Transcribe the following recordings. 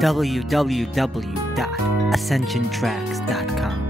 www.ascensiontracks.com.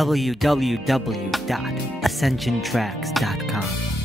www.ascensiontracks.com.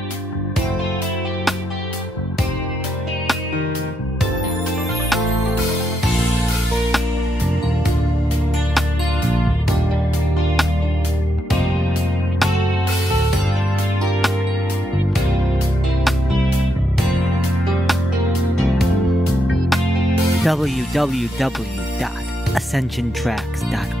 www.ascensiontracks.com.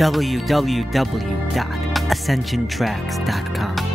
www.ascensiontracks.com.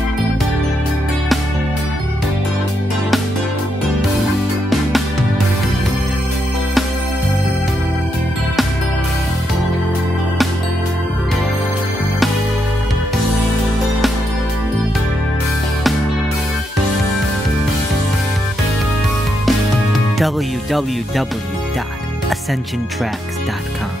www.ascensiontracks.com.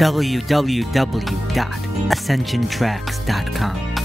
www.ascensiontracks.com.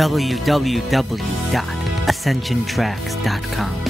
www.ascensiontracks.com.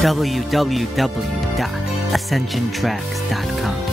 www.ascensiontracks.com.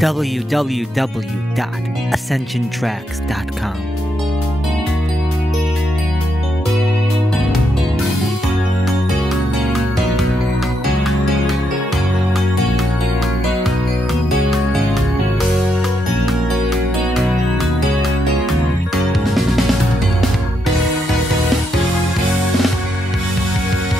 www.ascensiontracks.com.